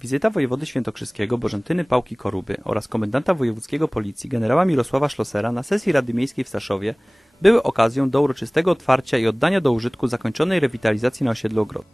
Wizyta wojewody świętokrzyskiego Bożentyny Pałki Koruby oraz komendanta wojewódzkiego policji generała Mirosława Szlosera na sesji Rady Miejskiej w Staszowie były okazją do uroczystego otwarcia i oddania do użytku zakończonej rewitalizacji na osiedlu Ogrodu.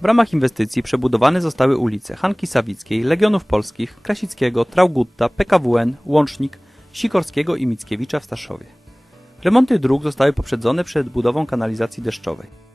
W ramach inwestycji przebudowane zostały ulice Hanki Sawickiej, Legionów Polskich, Krasickiego, Traugutta, PKWN, Łącznik, Sikorskiego i Mickiewicza w Staszowie. Remonty dróg zostały poprzedzone przed budową kanalizacji deszczowej.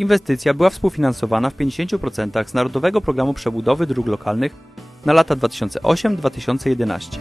Inwestycja była współfinansowana w 50% z Narodowego Programu Przebudowy Dróg Lokalnych na lata 2008-2011.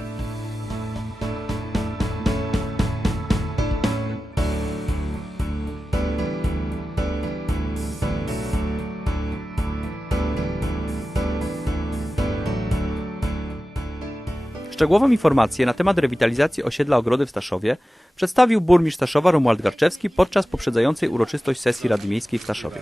Szczegółową informację na temat rewitalizacji osiedla Ogrody w Staszowie przedstawił burmistrz Staszowa Romuald Garczewski podczas poprzedzającej uroczystość sesji Rady Miejskiej w Staszowie.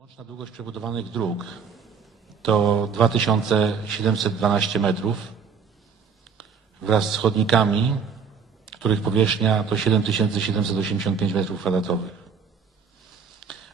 Łączna długość przebudowanych dróg to 2712 metrów. Wraz z chodnikami, których powierzchnia to 7785 metrów kwadratowych.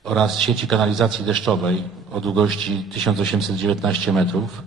Oraz sieci kanalizacji deszczowej o długości 1819 metrów,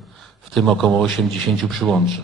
w tym około 80 przyłączy.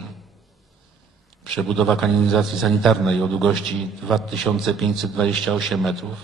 Przebudowa kanalizacji sanitarnej o długości 2528 metrów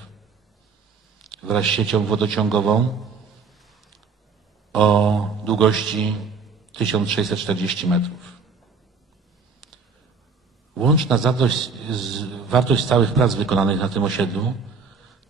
wraz z siecią wodociągową o długości 1640 metrów. Łączna zadość, wartość całych prac wykonanych na tym osiedlu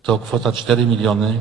to kwota 4 miliony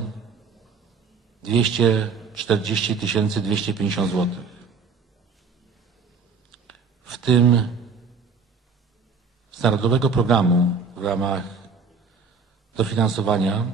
240 tysięcy 250 zł. W tym z Narodowego Programu w ramach dofinansowania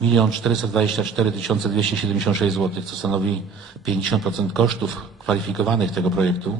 1 424 276 zł, co stanowi 50% kosztów kwalifikowanych tego projektu,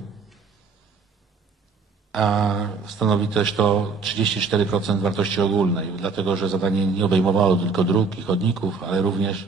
a stanowi też to 34% wartości ogólnej, dlatego że zadanie nie obejmowało tylko dróg i chodników, ale również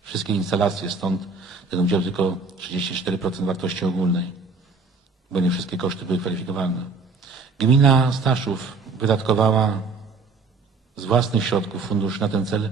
wszystkie instalacje, stąd ten udział tylko 34% wartości ogólnej, bo nie wszystkie koszty były kwalifikowalne. Gmina Staszów wydatkowała z własnych środków funduszy na ten cel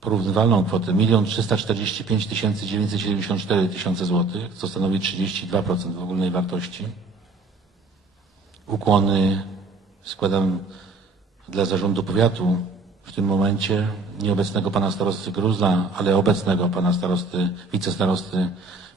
porównywalną kwotę 1 345 974 tysiące złotych, co stanowi 32% ogólnej wartości. Ukłony składam dla zarządu powiatu w tym momencie nieobecnego pana starosty Gruzla, ale obecnego pana starosty, wicestarosty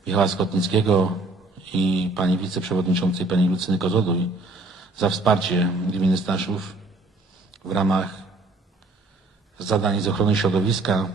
Michała Skotnickiego i pani wiceprzewodniczącej pani Lucyny Kozoduj za wsparcie gminy Staszów w ramach zadań z ochrony środowiska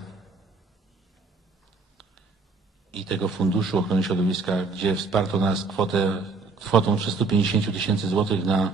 i tego Funduszu Ochrony Środowiska, gdzie wsparto nas kwotę, kwotą 350 tysięcy złotych na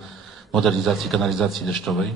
modernizację kanalizacji deszczowej,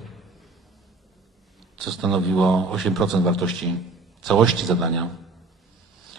co stanowiło 8% wartości całości zadania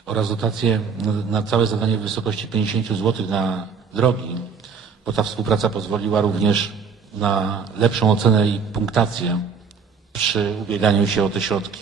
oraz dotację na, na całe zadanie w wysokości 50 zł na drogi, bo ta współpraca pozwoliła również na lepszą ocenę i punktację przy ubieganiu się o te środki.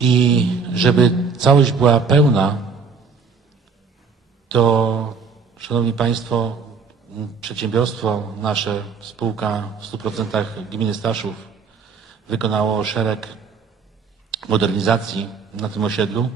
I żeby całość była pełna, to, Szanowni Państwo, przedsiębiorstwo nasze, spółka w 100% gminy Staszów wykonało szereg modernizacji na tym osiedlu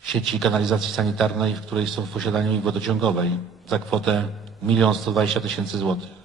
sieci kanalizacji sanitarnej, w której są w posiadaniu i wodociągowej za kwotę 1 120 tysięcy złotych.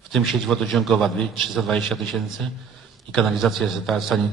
W tym sieć wodociągowa 320 tysięcy i kanalizacja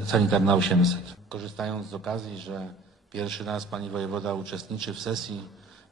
sanitarna 800. Korzystając z okazji, że pierwszy raz Pani Wojewoda uczestniczy w sesji,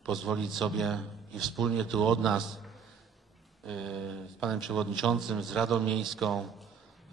pozwolić sobie i wspólnie tu od nas yy, z Panem Przewodniczącym, z Radą Miejską,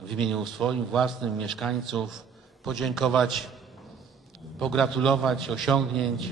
w imieniu swoim własnym, mieszkańców, podziękować, pogratulować osiągnięć,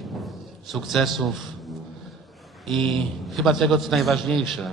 sukcesów i chyba tego, co najważniejsze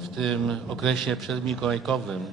w tym okresie przedmikołajkowym,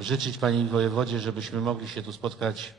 życzyć Pani Wojewodzie, żebyśmy mogli się tu spotkać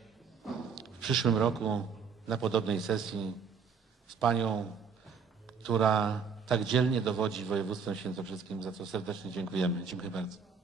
w przyszłym roku na podobnej sesji z Panią, która tak dzielnie dowodzi województwem świętokrzyskim, za co serdecznie dziękujemy. Dziękuję bardzo.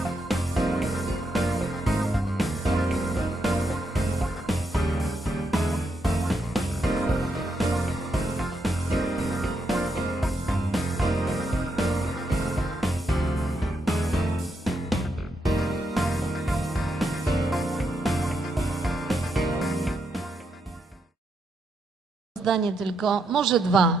Zdanie tylko, może dwa.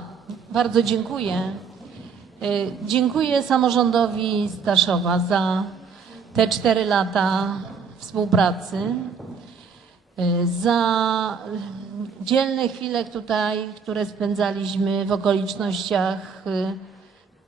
Bardzo dziękuję. Y, Dziękuję samorządowi Staszowa za te cztery lata współpracy, y, za dzielne chwile tutaj, które spędzaliśmy w okolicznościach y,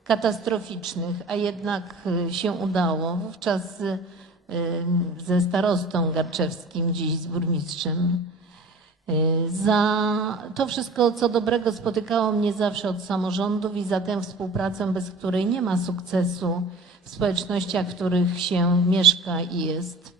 katastroficznych, a jednak się udało. Wówczas ze starostą Garczewskim, dziś z burmistrzem. Y, Za to wszystko, co dobrego spotykało mnie zawsze od samorządów i za tę współpracę, bez której nie ma sukcesu w społecznościach, w których się mieszka i jest.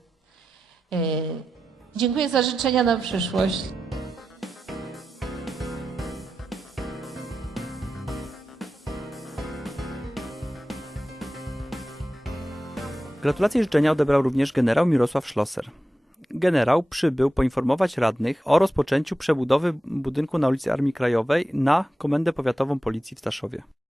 Y, Dziękuję za życzenia na przyszłość. Gratulacje życzenia odebrał również generał Mirosław Schlosser. Generał przybył poinformować radnych o rozpoczęciu przebudowy budynku na ulicy Armii Krajowej na Komendę Powiatową Policji w Staszowie.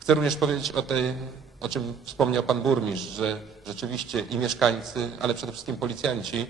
Chcę również powiedzieć o tej, o czym wspomniał pan burmistrz, że rzeczywiście i mieszkańcy, ale przede wszystkim policjanci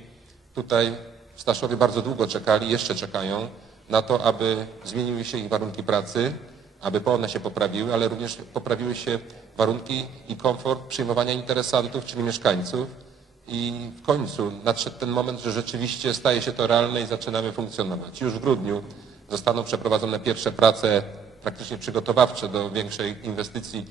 tutaj w Staszowie bardzo długo czekali, jeszcze czekają na to, aby zmieniły się ich warunki pracy, aby one się poprawiły, ale również poprawiły się warunki i komfort przyjmowania interesantów, czyli mieszkańców. I w końcu nadszedł ten moment, że rzeczywiście staje się to realne i zaczynamy funkcjonować. Już w grudniu zostaną przeprowadzone pierwsze prace praktycznie przygotowawcze do większej inwestycji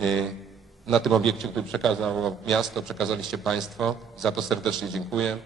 y, na tym obiekcie, który przekazało miasto, przekazaliście Państwo. Za to serdecznie dziękuję.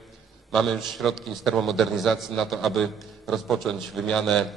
Mamy już środki z termomodernizacji na to, aby rozpocząć wymianę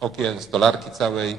okien, stolarki całej,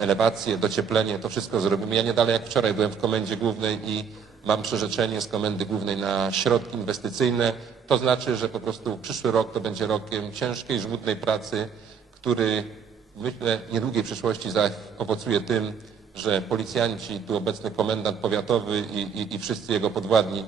elewację, docieplenie, to wszystko zrobimy. Ja nie dalej jak wczoraj byłem w komendzie głównej i mam przyrzeczenie z komendy głównej na środki inwestycyjne. To znaczy, że po prostu przyszły rok to będzie rokiem ciężkiej, żmudnej pracy, który myślę w niedługiej przyszłości zaowocuje tym, że policjanci, tu obecny komendant powiatowy i, i, i wszyscy jego podwładni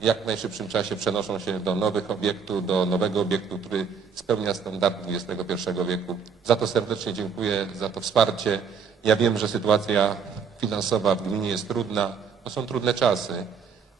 w jak najszybszym czasie przenoszą się do nowych obiektów, do nowego obiektu, który spełnia standardy XXI wieku. Za to serdecznie dziękuję, za to wsparcie. Ja wiem, że sytuacja finansowa w gminie jest trudna, to są trudne czasy,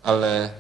ale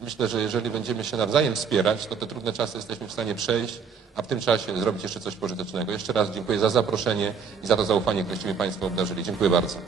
myślę, że jeżeli będziemy się nawzajem wspierać, to te trudne czasy jesteśmy w stanie przejść, a w tym czasie zrobić jeszcze coś pożytecznego. Jeszcze raz dziękuję za zaproszenie i za to zaufanie, któreście mi Państwo obdarzyli. Dziękuję bardzo.